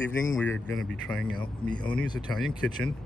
Evening we are going to be trying out Meoni's Italian Kitchen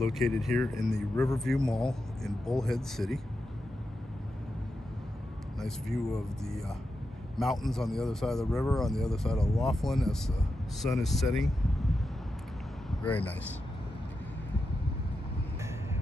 located here in the Riverview Mall in Bullhead City. Nice view of the uh, mountains on the other side of the river, on the other side of Laughlin as the sun is setting. Very nice.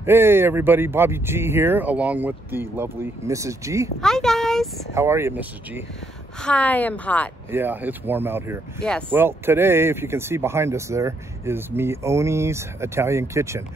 Hey everybody, Bobby G here along with the lovely Mrs. G. Hi guys. How are you, Mrs. G? Hi, I'm hot. Yeah, it's warm out here. Yes. Well, today, if you can see behind us there, is Meoni's Italian Kitchen.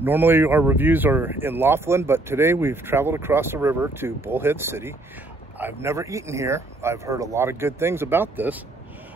Normally our reviews are in Laughlin, but today we've traveled across the river to Bullhead City. I've never eaten here. I've heard a lot of good things about this.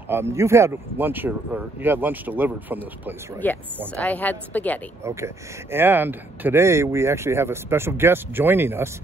Um, you've had lunch here, or you had lunch delivered from this place, right? Yes, I had spaghetti. Okay. And today we actually have a special guest joining us,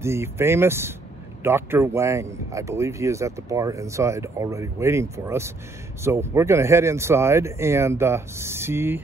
the famous Dr. Wang. I believe he is at the bar inside already waiting for us. So we're going to head inside and uh, see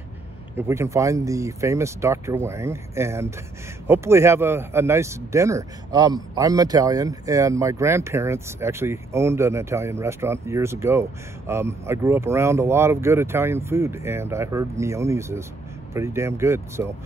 if we can find the famous Dr. Wang and hopefully have a, a nice dinner. Um, I'm Italian and my grandparents actually owned an Italian restaurant years ago. Um, I grew up around a lot of good Italian food and I heard Meoni's is pretty damn good. So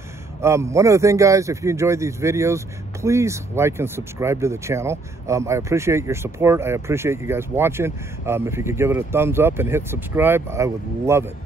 um, one other thing, guys, if you enjoyed these videos, please like and subscribe to the channel. Um, I appreciate your support. I appreciate you guys watching. Um, if you could give it a thumbs up and hit subscribe, I would love it.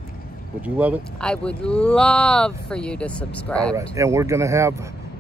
Would you love it? I would love for you to subscribe. All right. And we're going to have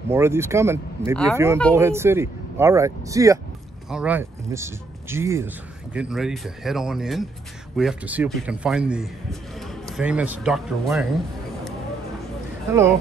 more of these coming. Maybe a All few in. Bullhead City. All right. See ya. All right. Mrs. G is getting ready to head on in. We have to see if we can find the famous Dr. Wang. Hello.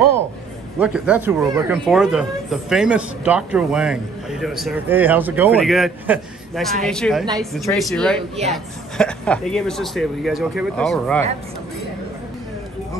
Oh, look at that's who we're looking for. The the famous Dr. Wang. How you doing, sir? Hey, how's it going? Pretty good. nice to meet you. Hi. Nice The to Tracy, meet you. Tracy, right? Yes. They gave us this table. You guys okay with this? All right. Absolutely.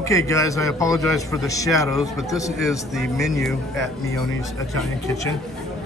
Okay, guys, I apologize for the shadows, but this is the menu at Meoni's Italian Kitchen.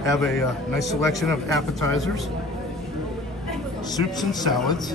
Have a uh, nice selection of appetizers, soups and salads.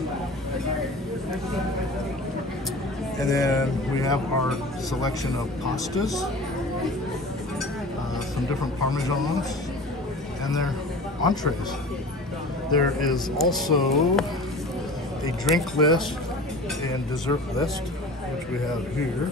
And then we have our selection of pastas, uh, some different parmesans, and their entrees. There is also a drink list and dessert list, which we have here.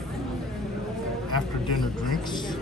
After dinner drinks.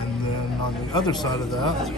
And then on the other side of that,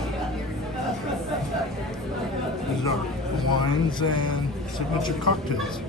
these are wines and signature cocktails.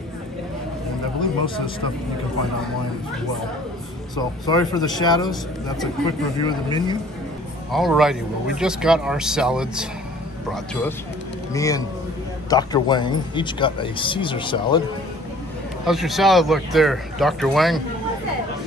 I believe most of this stuff you can find online as well. So sorry for the shadows. That's a quick review of the menu. Alrighty, well we just got our salads brought to us. Me and Dr. Wang each got a Caesar salad. How's your salad look there, Dr. Wang?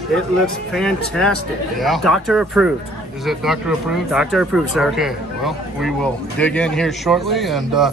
It looks fantastic. Yeah? Doctor approved. Is it doctor approved? Doctor approved, sir. Okay, well, we will dig in here shortly and uh,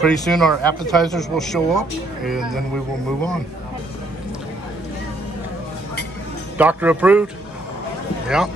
pretty soon our appetizers will show up and then we will move on. Doctor approved? Yeah.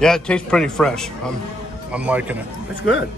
Yeah, it tastes pretty fresh. I'm, I'm liking it. That's good.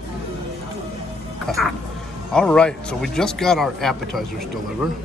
All right, so we just got our appetizers delivered,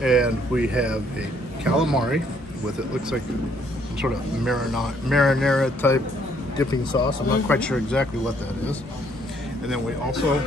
and we have a calamari with it looks like some sort of marinara, marinara type dipping sauce. I'm not quite mm-hmm. sure exactly what that is. And then we also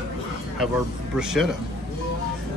have our bruschetta.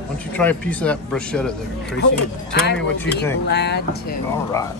Why don't you try a piece of that bruschetta there, Tracy? and Tell I me what will you be think. glad to. All right.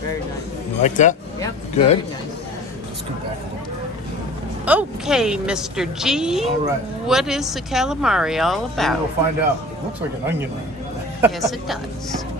Very nice. You like that? Yep. Good. very nice. Scoot back a little. Okay, Mr. G. All right. What is the calamari all about? We'll find out. It looks like an onion ring. yes, it does.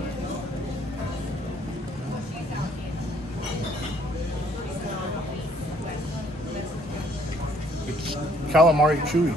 calamari chewy.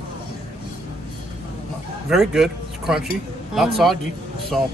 Very good. It's crunchy, not soggy. So,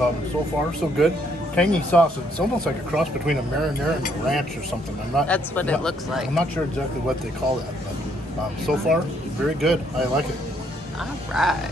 um, so far so good. Tangy sauce. It's almost like a cross between a marinara and a ranch or something. I'm not. That's what I'm it not- looks like. I'm not sure exactly what they call that, but um, so far very good. I like it. All right.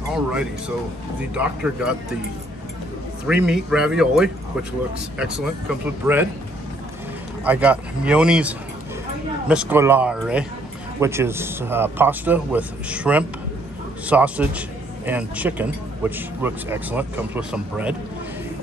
Alrighty, so the doctor got the three meat ravioli, which looks excellent. Comes with bread. I got Meoni's mescolare, which is uh, pasta with shrimp, sausage, and chicken, which looks excellent. Comes with some bread.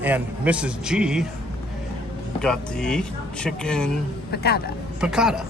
And Mrs. G got the chicken Piccata. piccata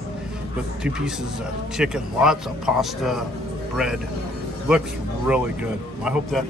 with two pieces of chicken, lots of pasta, bread. Looks really good. I hope that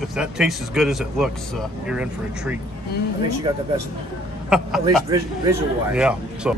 if that tastes as good as it looks, uh, you're in for a treat. I think she got the best, at least vis- visual wise. Yeah. So.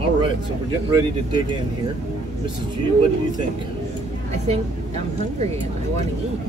All right. So we're getting ready to dig in here. Mrs. G, what do you think? I think I'm hungry and I want to eat.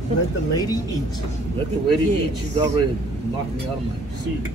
Let the lady eat. Let the lady eat. Yes. She's already knocked me out of my seat.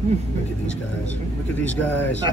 Look at these guys. Look at these guys.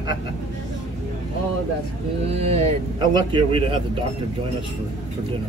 Oh, that's good. How lucky are we to have the doctor join us for, for dinner?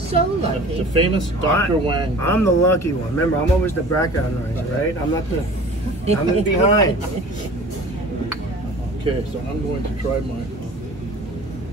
So The, lucky. the famous Dr. I- Wang. I'm the lucky one. Remember, I'm always the background noise, right? I'm not the. I'm in behind. Okay, so I'm going to try my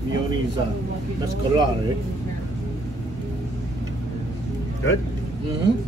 Meoni's uh, mescolare. Good. Mm-hmm.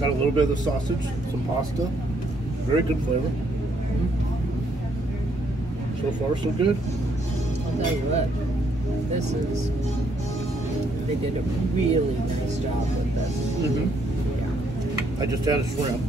Got a little bit of the sausage, some pasta. Very good flavor. So far, so good. I'll tell you what, this is. They did a really nice job with this. Mm-hmm. Yeah. I just had a shrimp.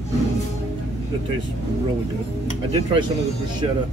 It tastes really good. I did try some of the bruschetta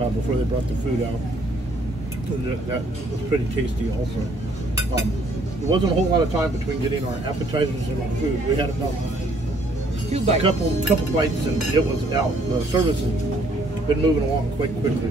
uh, before they brought the food out. That- was pretty tasty also. Um, there wasn't a whole lot of time between getting our appetizers and our food. We had about Two a bites. couple couple bites and it was out. The service has been moving along quite quickly.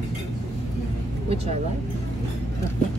Which I like.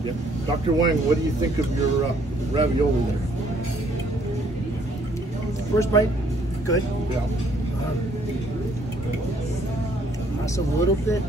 Yep. Dr. Wang, what do you think of your uh, ravioli there? First bite, good. Yeah. That's a little bit.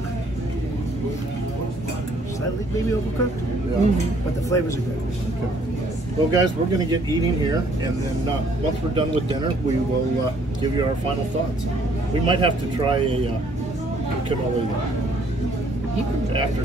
Slightly maybe overcooked, Yeah. but the flavors are good. Okay. Well, guys, we're going to get eating here, and then uh, once we're done with dinner, we will uh, give you our final thoughts. We might have to try a, uh, a cannoli You after.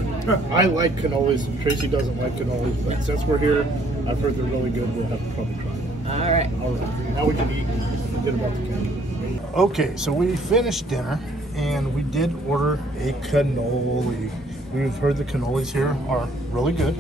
I like cannolis. Tracy doesn't like cannolis, but since we're here, I've heard they're really good. We'll have to probably try them. All right. All right, now we can eat and forget about the candy. Okay, so we finished dinner, and we did order a cannoli. We've heard the cannolis here are really good,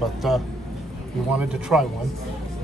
but uh, we wanted to try one.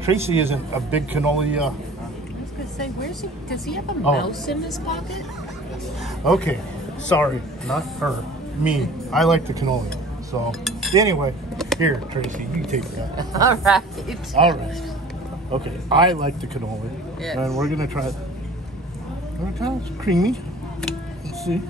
Tracy isn't a big cannoli. Uh, I was gonna say, where's he? Does he have a Oh. mouse in his pocket? okay, sorry, not her, me. I like the cannoli. So anyway, here, Tracy, you take that. All right. All right. Okay, I like the cannoli, Yes. and we're gonna try it. Oh, It's kind of creamy. Let's see.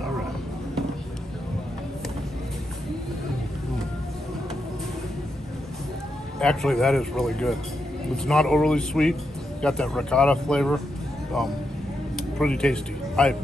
All right. Mm. Actually, that is really good. It's not overly sweet. Got that ricotta flavor. Um, pretty tasty. I,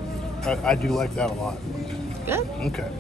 I I do like that a lot. Good. Okay.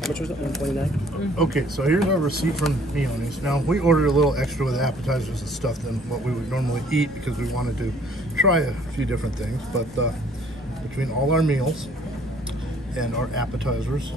How much was it? 129. Okay, so here's our receipt from Meoni's. Now, we ordered a little extra with appetizers and stuff than what we would normally eat because we wanted to try a few different things. But uh, between all our meals and our appetizers,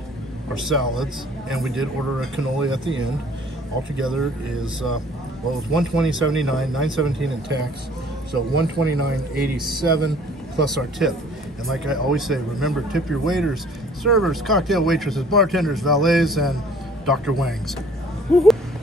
our salads, and we did order a cannoli at the end, altogether is, uh, well, it was 120.79, 917 in tax, so 129.87 plus our tip. And like I always say, remember, tip your waiters, servers, cocktail waitresses, bartenders, valets, and Dr. Wangs.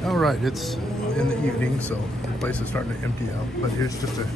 All right, it's in the evening, so the place is starting to empty out. But here's just a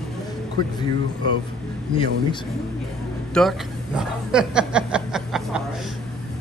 quick view of Meoni's. Duck. No.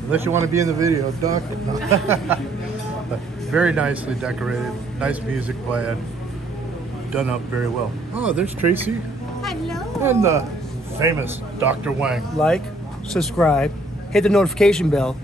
Unless you want to be in the video, duck. No. but very nicely decorated, nice music playing, done up very well. Oh, there's Tracy Hello. and the famous Dr. Wang. Like, subscribe, hit the notification bell.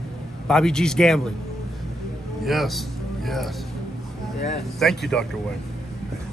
Bobby G's gambling. Yes, yes. Yes. Thank you, Dr. Wang.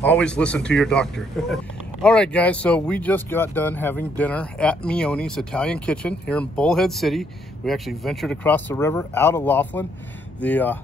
Always listen to your doctor. All right, guys, so we just got done having dinner at Meoni's Italian Kitchen here in Bullhead City. We actually ventured across the river out of Laughlin. The uh,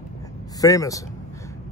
famous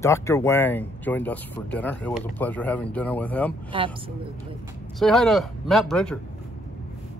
Dr. Wang joined us for dinner. It was a pleasure having dinner with him. Absolutely. Say hi to Matt Bridger.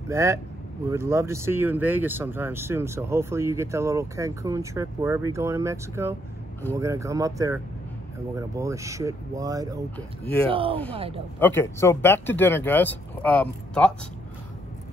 Matt, we would love to see you in Vegas sometime soon. So hopefully you get that little Cancun trip wherever you're going in Mexico. And we're going to come up there and we're going to blow this shit wide open. Yeah. So wide open. Okay, so back to dinner, guys. Um, thoughts?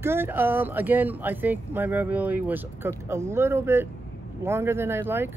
Good. Um, again, I think my ravioli was cooked a little bit longer than I'd like,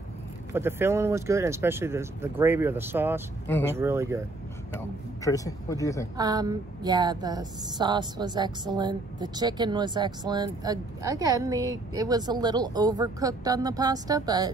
but the filling was good, and especially the, the gravy or the sauce was Mhm. really good. Yeah. Tracy, what do you think? Um, yeah, the sauce was excellent. The chicken was excellent. Uh, again, the it was a little overcooked on the pasta, but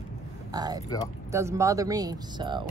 uh, Yeah. doesn't bother me. So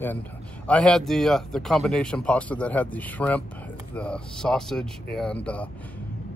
And I had the uh, the combination pasta that had the shrimp, the sausage, and uh,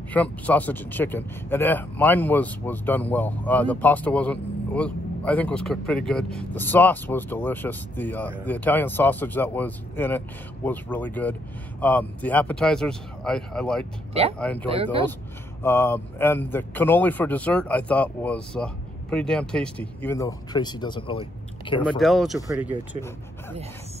shrimp, sausage, and chicken. And uh, mine was was done well. Uh, The pasta wasn't was I think was cooked pretty good. The sauce was delicious. The uh, the Italian sausage that was in it was really good. Um, the appetizers I, I liked. I- Yeah, I, they enjoyed those. Um, and the cannoli for dessert I thought was uh, pretty damn tasty. Even though Tracy doesn't really care The for Modelo's were pretty good too. yes,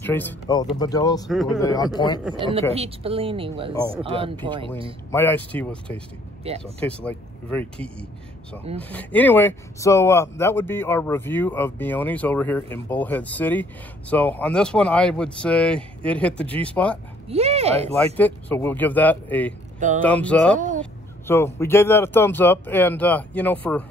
Tracy, oh, the Modelo's, were they on point? and the peach Bellini was oh, yeah, on peach point. Bellini. My iced tea was tasty. Yes. So it tasted like very tea So Mhm. anyway, so uh, that would be our review of Meoni's over here in Bullhead City. So on this one, I would say it hit the G spot. Yes, I liked it. So we'll give that a thumbs, up. So we gave that a thumbs up, and uh, you know, for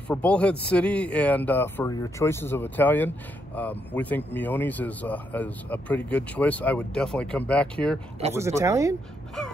for Bullhead City and uh, for your choices of Italian, um, we think Meoni's is uh, is a pretty good choice. I would definitely come back here. I This was Italian?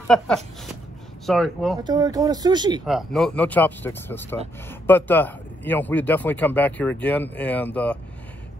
Sorry, well. I thought we were going to sushi. ah, no no chopsticks this time, but uh, you know, we'd definitely come back here again. And uh,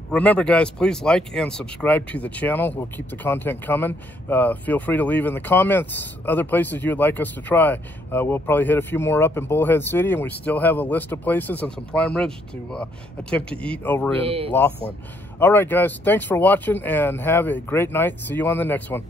remember, guys, please like and subscribe to the channel. We'll keep the content coming. Uh, feel free to leave in the comments other places you would like us to try. Uh, we'll probably hit a few more up in Bullhead City, and we still have a list of places and some prime ribs to uh, attempt to eat over in Laughlin. All right, guys, thanks for watching, and have a great night. See you on the next one.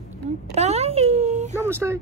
Bye. Namaste.